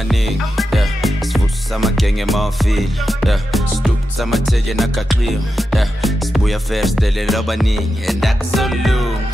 amaningi yeah. Sivuthisa amagenge emawafili yeah. Sidukisa amatheke nagaxiwe yeah. Sibuya festelela abaningi and akusolunga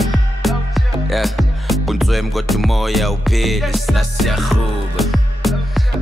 yeah. Buntswem kodwa umoya upheli sinasiyahuba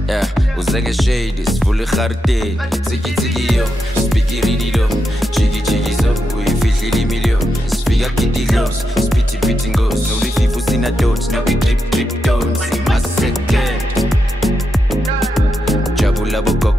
yeah. Uze ngeshade sivula iharteni tsikitsikiyo spikirililo jikijikizo uyifihlile imiliyoni sifika gididlos spithi ngos nolififu sinadot nobi-drip drip dons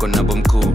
niko nabo mkuu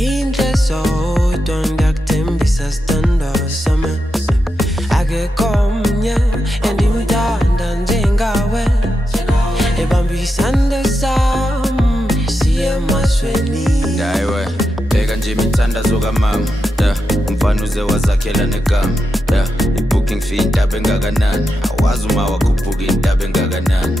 Hayiwe, bheka nje imithandazo kamama yeah. umfana uze wazakhela negama yeah. i-booking fee intaba engakanani awazi uma wakhuphuka intaba engakanani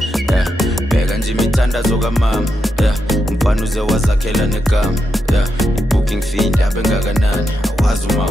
umthandazo kamama ya mfana uze wazakhela negama ya i-booking fee indaba engakanani awazi uma